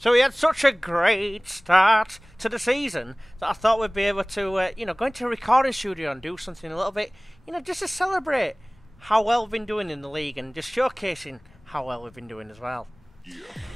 So we had such a great start to the season that I thought we'd be able to, uh, you know, go into a recording studio and do something a little bit, you know, just to celebrate how well we've been doing in the league and just showcasing how well we've been doing as well.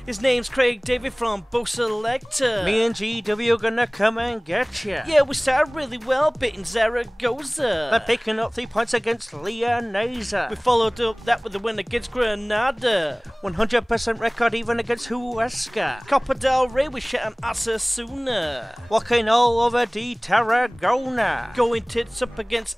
His name's Craig David from Bo Selecta. Me and GW are gonna come and get you. Yeah, we started really well, beating Zaragoza. They're picking up three points against Leonesa. We followed up that with a win against Granada. 100% record even against Huesca. Copa del Rey, we shot an Osasuna. Walking all over the Tarragona. Going tits up against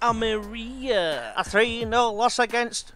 Almeria. A 3 0 loss against.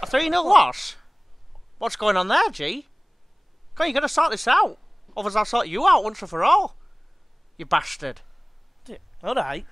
A 3 0 loss? What's going on there, G? Come you gotta sort this out. Otherwise, I'll sort you out once and for all. You bastard. Alright.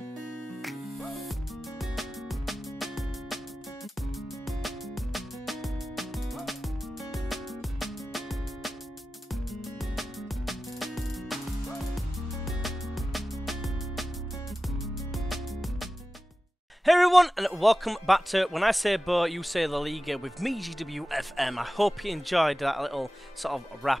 Hey everyone, and welcome back to When I Say Bo, You Say La Liga with me, GWFM. I hope you enjoyed that little sort of rap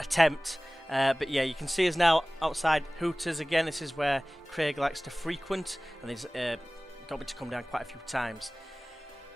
attempt. Uh, but yeah, you can see us now outside Hooters again. This is where Craig likes to frequent, and he's uh, got me to come down quite a few times.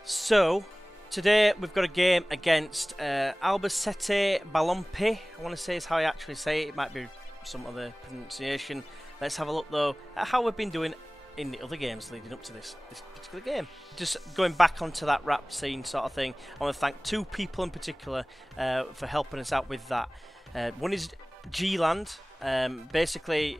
So, today we've got a game against uh, Albacete Balompi. I want to say is how I actually say it. It might be some other pronunciation. Let's have a look though at how we've been doing in the other games leading up to this this particular game. Just going back onto that rap scene sort of thing, I want to thank two people in particular uh, for helping us out with that. Uh, one is G-Land. Um, basically,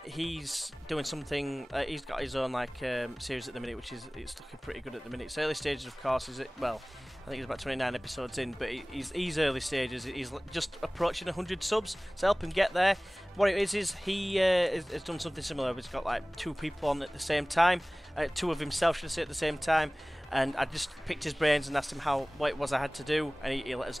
he's doing something. Uh, he's got his own like um, series at the minute, which is it's looking pretty good at the minute. It's early stages, of course. Is it? Well, I think he's about 29 episodes in, but he's, he's early stages. He's just approaching 100 subs, so help him get there. What it is is he uh, has done something similar. He's got like two people on at the same time, uh, two of himself should I say at the same time, and I just picked his brains and asked him how what it was I had to do, and he, he let us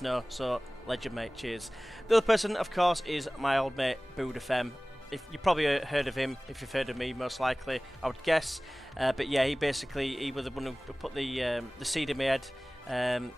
know. So legend, mate. Cheers. The other person, of course, is my old mate Bood FM. If you probably heard of him, if you've heard of me, most likely, I would guess. Uh, but yeah, he basically he was the one who put the um, the seed in my head. Um,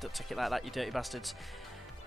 don't take it like that, you dirty bastards.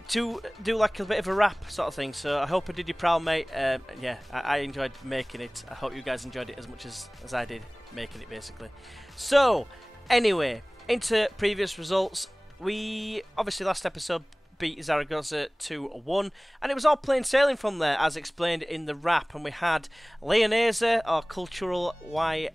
To do like a bit of a rap sort of thing. So I hope I did you proud, mate. Um, yeah, I, I, enjoyed making it. I hope you guys enjoyed it as much as, as I did making it, basically. So, anyway, into previous results. We obviously last episode beat Zaragoza 2-1 and it was all plain sailing from there as explained in the wrap. and we had Leonesa our Cultural Y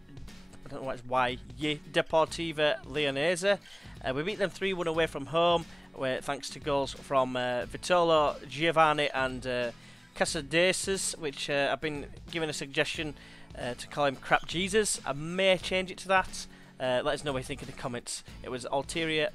I don't know what it's Y Y Deportiva Leonesa. Uh, we beat them 3-1 away from home where thanks to goals from uh, Vitolo, Giovanni and uh, Casadesus which uh, I've been given a suggestion uh, to call him Crap Jesus. I may change it to that. Uh, let us know what you think in the comments. It was ulterior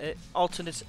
uh, alternate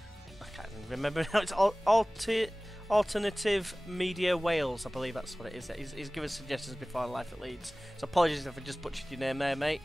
remember now. It's alter, Alternative Media Wales, I believe that's what it is. He's, he's given suggestions before Life at Leeds. So apologies if I just butchered your name there, mate.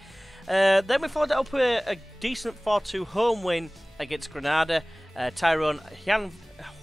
Uh, then we followed it up with a, a decent 4-2 home win against Granada. Uh, Tyrone Juan,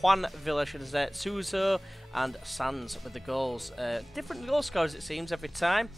Juan Villa, should I say, Suso and Sanz with the goals. Uh, different goal scores, it seems, every time.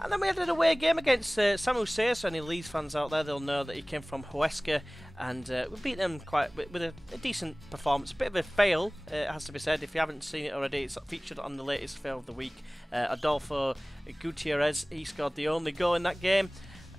And then we had an away game against uh, Samu Saiz, any Leeds fans out there, they'll know that he came from Huesca, and uh, we beat them quite with, with a, a, decent performance. A bit of a fail, uh, it has to be said. If you haven't seen it already, it's featured on the latest fail of the week. Uh, Adolfo Gutierrez, he scored the only goal in that game.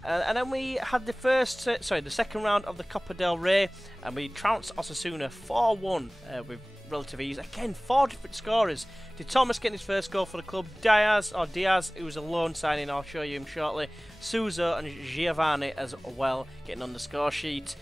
Uh, and then we had the first, uh, sorry, the second round of the Copa del Rey, and we trounced Osasuna 4-1 uh, with relative ease. Again, four different scorers. Did Thomas get his first goal for the club? Diaz, or Diaz, who was a loan signing, I'll show you him shortly. Suso and Giovanni as well, getting on the score sheet.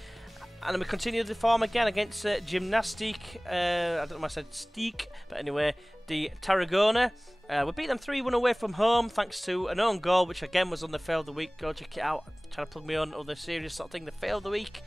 And we continue the form again against uh, Gymnastic, uh, I don't know if I said Steak, but anyway, the Tarragona. Uh, we beat them 3-1 away from home thanks to an own goal, which again was on the fail of the week. Go check it out. I'm trying to plug me on other serious sort of thing, the fail of the week.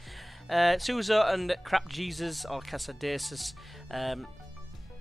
Uh, Suso and Crap Jesus or Casadesus, um,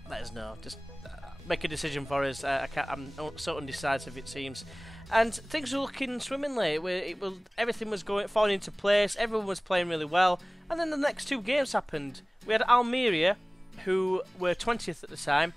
let us know. Just uh, make a decision for us. Uh, I am so undecisive it seems. And things were looking swimmingly. It, everything was going falling into place. Everyone was playing really well. And then the next two games happened. We had Almeria, who were 20th at the time,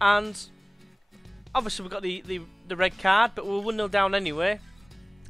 and obviously we got the, the, the red card, but we were 1 0 down anyway.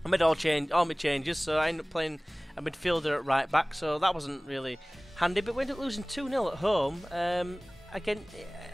I made all change all my changes, so I ended up playing a midfielder at right back, so that wasn't really handy. But we ended up losing 2 0 at home um, against,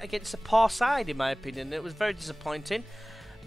against a poor side, in my opinion. It was very disappointing.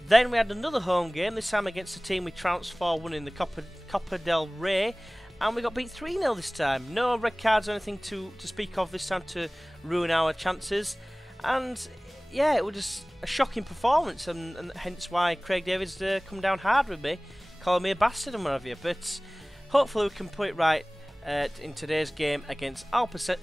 Then we had another home game, this time against a team we trounced for winning the Copa, Copa del Rey, and we got beat 3 0 this time. No red cards or anything to, to speak of this time to ruin our chances. And yeah, it was just a shocking performance, and, and hence why Craig David's uh, come down hard with me, calling me a bastard and whatever. But hopefully we can put it right uh, in today's game against Albacete,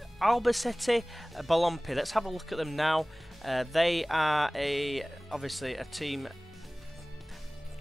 Albacete Balompi. Let's have a look at them now. Uh, they are a obviously a team.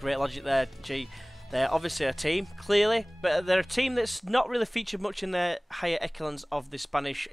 Great logic there, G. They're obviously a team, clearly, but they're a team that's not really featured much in the higher echelons of the Spanish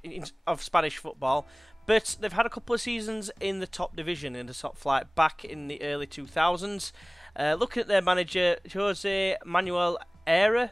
of Spanish football. But they've had a couple of seasons in the top division, in the top flight, back in the early 2000s. Uh, looking at their manager, Jose Manuel Aira,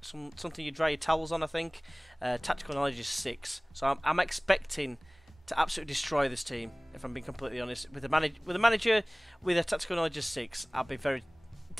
some something you dry your towels on, I think. Uh, tactical knowledge is six, so I'm, I'm, expecting to absolutely destroy this team. If I'm being completely honest, with a manage with a manager with a tactical knowledge of six, I'll be very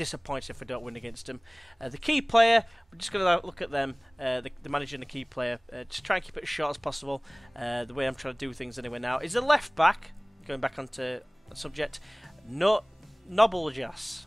disappointed if we don't win against them. Uh, the key player, we're just going to look at them, uh, the, the, manager and the key player. Uh, just try and keep it as short as possible. Uh, the way I'm trying to do things anyway now is the left back. Going back onto subject, no Noblejas.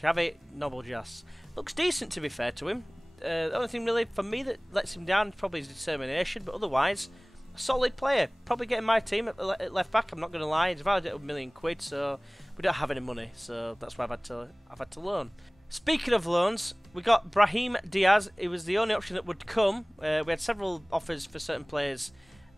Xavi Noblejas looks decent to be fair to him. Uh, the only thing really for me that lets him down is probably his determination, but otherwise, a solid player. Probably getting my team at, at left back. I'm not going to lie. He's valued at a million quid, so we don't have any money, so that's why I've had to I've had to loan. Speaking of loans, we got Brahim Diaz. It was the only option that would come. Uh, we had several offers for certain players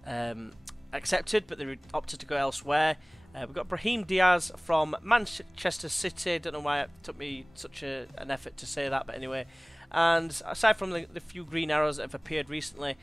um, accepted, but they opted to go elsewhere. Uh, we've got Brahim Diaz from Manchester City. Don't know why it took me such a, an effort to say that, but anyway. And aside from the, the, few green arrows that have appeared recently,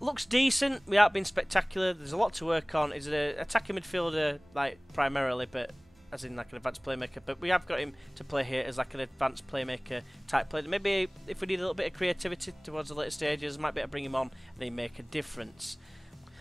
looks decent. We haven't been spectacular. There's a lot to work on. He's an attacking midfielder, like primarily, but as in like an advanced playmaker. But we have got him to play here as like an advanced playmaker type player. Maybe if we need a little bit of creativity towards the later stages, might be able to bring him on and he make a difference.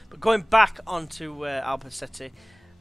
But going back onto uh, Albacete,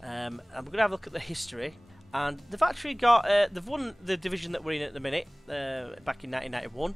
um, I'm going to have a look at the history. And they've actually got, uh, they've won the division that we're in at the minute, uh, back in 1991.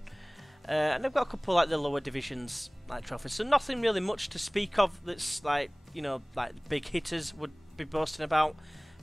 Uh, and they've got a couple like the lower divisions like trophies. So nothing really much to speak of that's like, you know, like big hitters would be boasting about.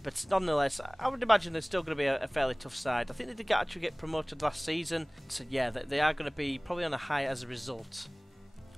But nonetheless, I would imagine they're still going to be a, a, fairly tough side. I think they did actually get promoted last season. So yeah, they, they are going to be probably on a high as a result.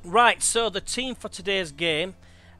Right, so the team for today's game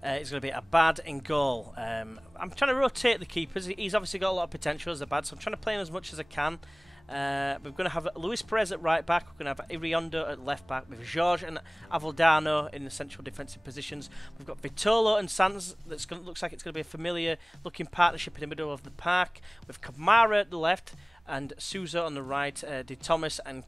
uh, is going to be Abad in goal. Um, I'm trying to rotate the keepers. He's obviously got a lot of potential as Abad, so I'm trying to play him as much as I can. Uh, we're going to have Luis Perez at right back. We're going to have Iriondo at left back with George and Avaldano in the central defensive positions. We've got Vitolo and Sanz. To, looks like it's going to be a familiar looking partnership in the middle of the park with Kamara at the left and Suso on the right. Uh, De Thomas and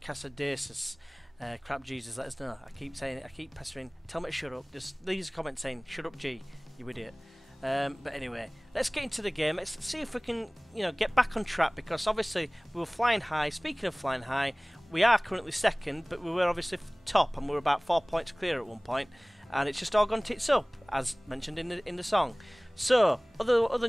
Casadesus. Uh, crap Jesus, let us know. I keep saying it. I keep pestering. Tell me to shut up. Just leave a comment saying, "Shut up, G, you idiot." Um, but anyway, let's get into the game. Let's see if we can, you know, get back on track because obviously we were flying high. Speaking of flying high, we are currently second, but we were obviously top and we were about four points clear at one point, and it's just all gone tits up, as mentioned in the in the song. So, other other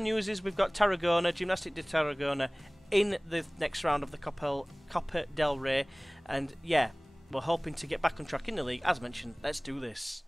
news is we've got Tarragona, Gymnastic de Tarragona, in the next round of the Copa, Copa del Rey, and yeah, we're hoping to get back on track in the league. As mentioned, let's do this.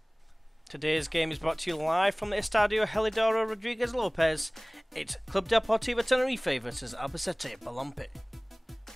Today's game is brought to you live from the Estadio Heliodoro Rodriguez Lopez. It's Club Deportivo Tenerife versus Albacete Balompi.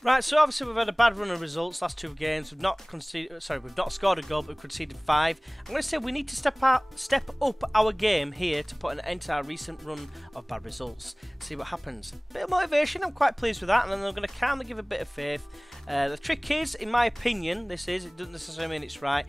Right, so obviously we've had a bad run of results last two games. We've not conceded, sorry, we've not scored a goal, but we've conceded five. I'm going to say we need to step out, step up our game here to put an end to our recent run of bad results. See what happens. Bit of motivation. I'm quite pleased with that, and then I'm going to calmly give a bit of faith. Uh, the trick is, in my opinion, this is it doesn't necessarily mean it's right.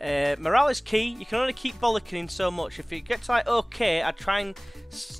Uh, morale is key. You can only keep bollocking in so much. If it gets like okay, I try and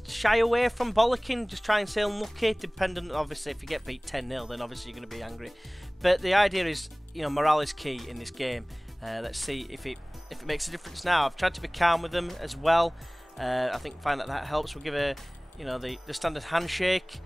shy away from bollocking. Just try and say unlucky. Dependent, obviously, if you get beat 10 0, then obviously you're going to be angry. But the idea is, you know, morale is key in this game. Uh, let's see if it if it makes a difference now. I've tried to be calm with them as well. Uh, I think find that that helps. We'll give a, you know, the the standard handshake.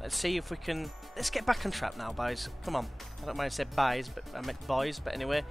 Let's see if we can. Let's get back on track now, boys. Come on. I don't mind saying boys, but I meant boys. But anyway,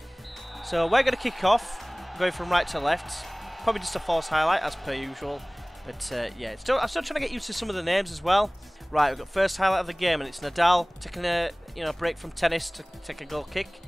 so we're going to kick off, going from right to left. Probably just a false highlight, as per usual. But uh, yeah, still, I'm still trying to get used to some of the names as well. Right, we've got first highlight of the game, and it's Nadal taking a you know break from tennis to take a goal kick.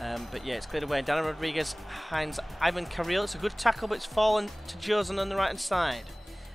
Um, but yeah, it's cleared away. Daniel Rodriguez finds Ivan Carril. It's a good tackle, but it's fallen to Josan on the right hand side.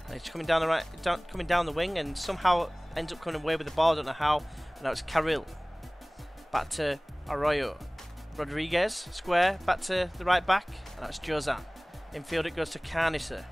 And it's coming down the right, down, coming down the wing, and somehow ends up coming away with the ball. I don't know how. And Now it's Carril. Back to Arroyo. Rodriguez, square, back to the right back. And that's Josan. Infield it goes to Carnicer.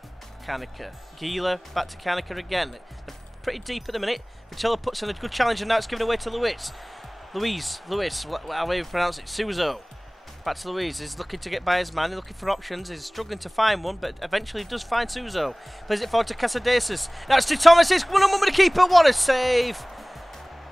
Kanika. Gila, back to Kanika again. They're pretty deep at the minute. Vitolo puts in a good challenge and now it's given away to Luis. Luis, Luis, however you pronounce it, Suso. Back to Luis, he's looking to get by his man, he's looking for options, he's struggling to find one, but eventually he does find Suso. Plays it forward to Casadesus. Now it's to Thomas, he's one on one with the keeper, what a save!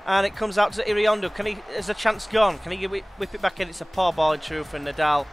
And it comes out to Iriondo, can he, is the chance gone? Can he whip, it back in? It's a poor ball in truth, and Nadal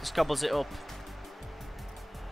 just gobbles it up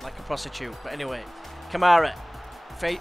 like a prostitute. But anyway, Kamara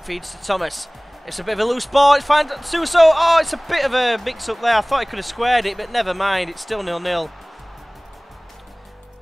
feeds to Thomas. It's a bit of a loose ball. It's fine. Suso. Oh, it's a bit of a mix-up there. I thought he could have squared it, but never mind. It's still nil-nil.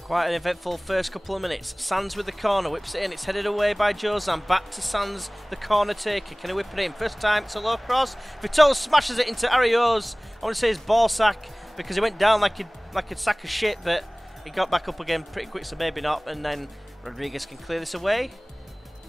Quite an eventful first couple of minutes. Sanz with the corner, whips it in. It's headed away by Josan. Back to Sanz, the corner taker. Can he whip it in? First time, it's a low cross. Vitolo smashes it into Arios. I want to say his ball sack because he went down like a, like a sack of shit, but he got back up again pretty quick, so maybe not. And then Rodriguez can clear this away.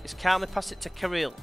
He's calmly passed it to Carril.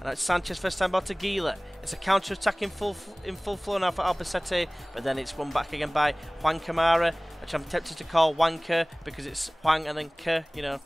And it's Sanchez first time ball to Gila. It's a counter attack in full in full flow now for Albacete, but then it's won back again by Juan Kamara, which I'm tempted to call Wanker because it's Juan and then K, you know.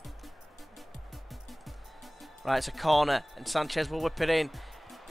Right, it's a corner, and Sanchez will whip it in.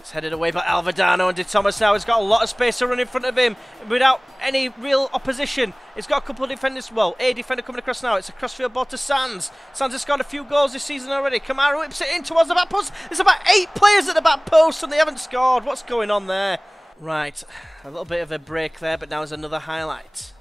It's headed away by Alvadano and De Thomas now has got a lot of space to run in front of him without any real opposition. He's got a couple of defenders. Well, a defender coming across now. It's a crossfield ball to Sanz. Sanz has scored a few goals this season already. Kamara whips it in towards the back post. There's about eight players at the back post and they haven't scored. What's going on there? Right, a little bit of a break there, but now there's another highlight.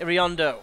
Iriondo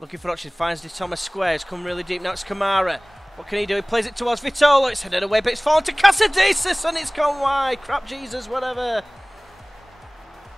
looking for options, finds De Thomas square. It's come really deep. Now it's Kamara. What can he do? He plays it towards Vitolo. It's headed away, but it's fallen to Casadesus and it's gone wide. Crap Jesus, whatever.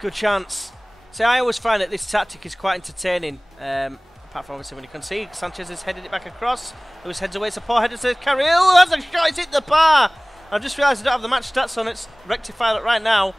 Good chance. See, I always find that this tactic is quite entertaining. Um, apart from obviously when you concede. Sanchez has headed it back across. Lewis heads away. It's a poor header to Carril. That's a shot. It's hit the bar. I've just realised I don't have the match stats on. It's rectify that right now.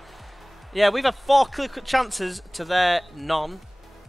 Yeah, we've had four clear cut chances to their none.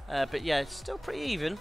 Uh, but yeah, it's still pretty even.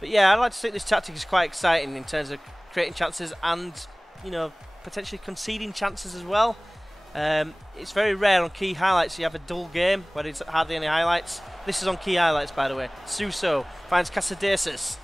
But yeah, I'd like to think this tactic is quite exciting in terms of creating chances and, you know, potentially conceding chances as well. Um, it's very rare on key highlights you have a dull game where there's hardly any highlights. This is on key highlights, by the way. Suso finds Casadesus.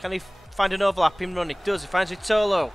Can he find an overlap in running? Does. He finds Vitolo.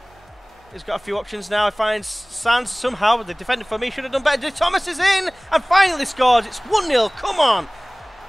He's got a few options now. He finds Sanz somehow. The defender for me should have done better. Thomas is in and finally scores. It's 1-0. Come on.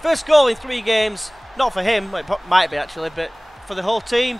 First goal in three games. Not for him. It might be, actually, but for the whole team.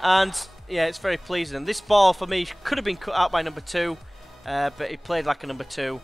And yeah, it's very pleasing. And this ball for me could have been cut out by number two, uh, but he played like a number two,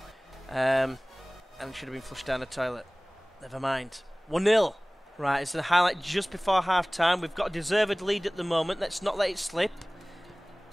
um, and should have been flushed down the toilet. Never mind. 1 0. Right, it's the highlight just before half time. We've got a deserved lead at the moment. Let's not let it slip.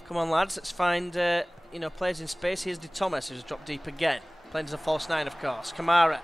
Come on, lads. Let's find uh, you know players in space. Here's De Thomas, who's dropped deep again. Playing as a false nine, of course. Kamara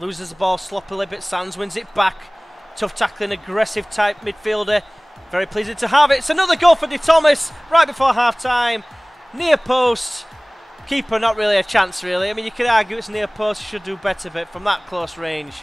loses the ball sloppily, but Sanz wins it back. Tough tackling, aggressive type midfielder. Very pleasing to have it. It's another goal for De Thomas right before half time. Near post. Keeper not really a chance really. I mean you could argue it's near post, should do better, but from that close range,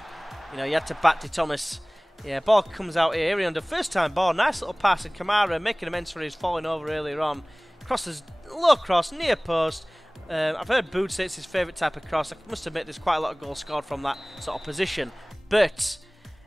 you know, you had to bat De Thomas. Yeah, ball comes out here. under first time ball. Nice little pass and Kamara making amends for his falling over earlier on. Crosses low cross, near post. Um, I've heard Bood say it's his favourite type of cross. I must admit there's quite a lot of goals scored from that sort of position. But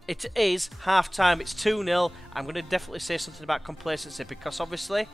it is half time, it's 2 0. I'm going to definitely say something about complacency because obviously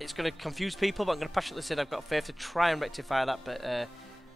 it's going to confuse people, but I'm going to passionately say I've got faith to try and rectify that, but uh,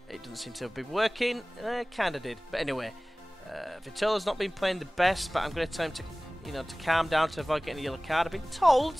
it doesn't seem to be working. Uh, kind of did, but anyway, uh, Vitolo's not been playing the best, but I'm going to tell him to, you know, to calm down to avoid getting a yellow card. I've been told,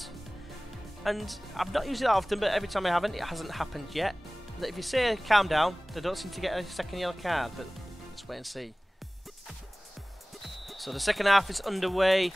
and I've not used it that often, but every time I haven't, it hasn't happened yet. If you say calm down, they don't seem to get a second yellow card, but let's wait and see. So the second half is underway.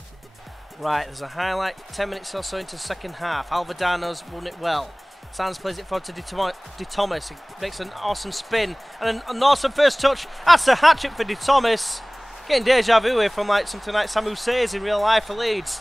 Right, there's a highlight 10 minutes or so into the second half. Alvadano's won it well. Sanz plays it forward to De, Thomas. He makes an awesome spin and an, an awesome first touch. That's a hat trick for De Thomas. Getting deja vu here from like something like Samu Saiz in real life for Leeds.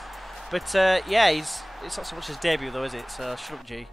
But uh, yeah, he's it's not so much his debut though, is it? So shut up, G.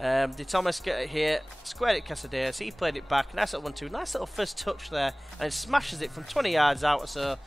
Um, Thomas get it here, squared it Casadesus, he played it back, nice little 1-2, nice little first touch there, and smashes it from 20 yards out so.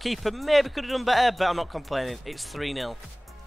Keeper maybe could have done better, but I'm not complaining, it's 3-0.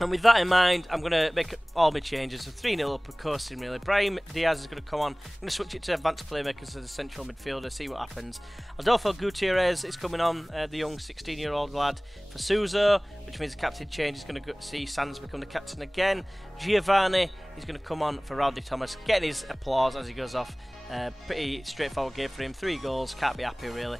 And with that in mind, I'm going to make all my changes. So 3 0 up and coasting, really. Brahim Diaz is going to come on. I'm going to switch it to advanced playmakers as a central midfielder, see what happens. Adolfo Gutierrez is coming on, uh, the young 16 year old lad for Suso, which means the captain change is going to see Sanz become the captain again. Giovanni is going to come on for Rowdy Thomas, getting his applause as he goes off. Uh, pretty straightforward game for him. Three goals, can't be happy really.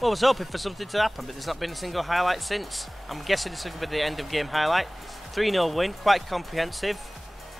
Well, I was hoping for something to happen, but there's not been a single highlight since. I'm guessing this is going to be the end of game highlight. 3 0 win, quite comprehensive.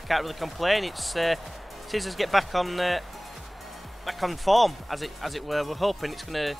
I Can't really complain. It's uh, Scissors get back on uh, back on form, as it as it were. We're hoping it's going to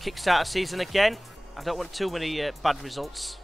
kickstart a season again. I don't want too many uh, bad results.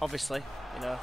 Obviously, you know,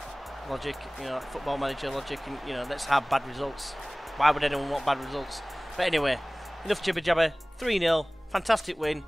logic, you know, football manager logic, and you know, let's have bad results. Why would anyone want bad results? But anyway, enough jibber jabber. 3 0, fantastic win.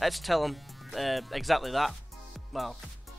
Let's tell them uh, exactly that. Well,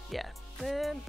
yeah. Um,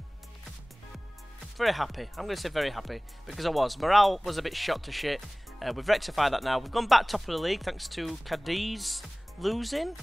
very happy. I'm going to say very happy because I was. Morale was a bit shot to shit. Uh, we've rectified that now. We've gone back top of the league thanks to Cadiz losing.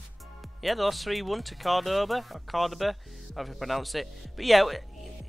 Yeah, they lost 3 1 to Cordoba, or Cordoba, however you pronounce it. But yeah,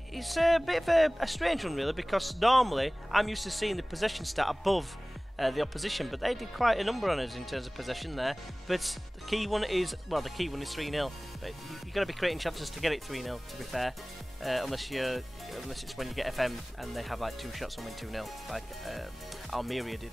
it's a bit of a, a strange one, really, because normally I'm used to seeing the possession stat above uh, the opposition, but they did quite a number on us in terms of possession there. But the key one is, well, the key one is 3 0. But you, have got to be creating chances to get it 3 0, to be fair, uh, unless you're unless it's when you get FM and they have like two shots and win 2 0, like uh, Almeria did.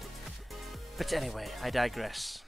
But anyway, I digress.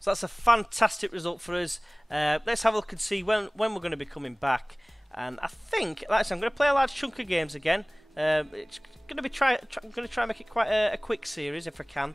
So that's a fantastic result for us. Uh, let's have a look and see when when we're going to be coming back. And I think, like I said, I'm going to play a large chunk of games again. Um, it's going to be try, try. I'm going to try and make it quite a, a quick series if I can,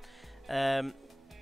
um,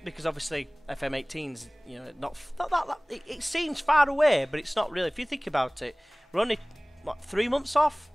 because obviously FM18's you know not not that, that it, it, seems far away, but it's not really. If you think about it, we're only what three months off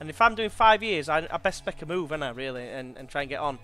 and if I'm doing five years, I, I best make a move, and I really, and, and try and get on.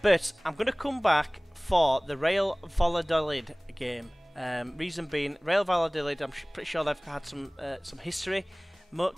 But I'm going to come back for the Real Valladolid game. Um, reason being, Real Valladolid, I'm pretty sure they've had some uh, some history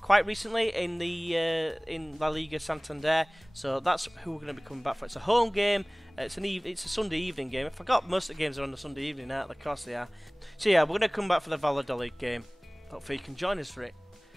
quite recently in the uh, in La Liga Santander. So that's who we're going to be coming back for. It's a home game. it's an it's a Sunday evening game. I forgot most of the games are on the Sunday evening now. Of course they are. So yeah, we're going to come back for the Valladolid game. Hopefully you can join us for it.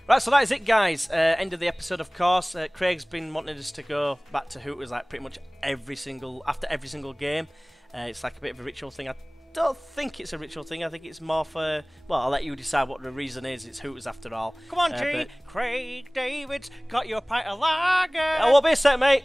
Right, so that is it, guys. Uh, end of the episode, of course. Uh, Craig's been wanting us to go back to who it was like pretty much every single after every single game. Uh, it's like a bit of a ritual thing. I don't think it's a ritual thing. I think it's more for well, I'll let you decide what the reason is. It's Hooters after all. Come on, uh, G. Craig David's got your pint of lager. I won't be a set, mate.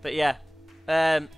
But yeah, um,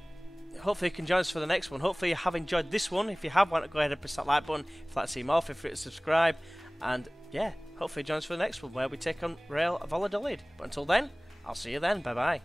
hopefully you can join us for the next one. Hopefully you have enjoyed this one. If you have, why not go ahead and press that like button. If you'd like to see more, feel free to subscribe. And yeah, hopefully join us for the next one where we take on Real Valladolid. But until then, I'll see you then. Bye bye.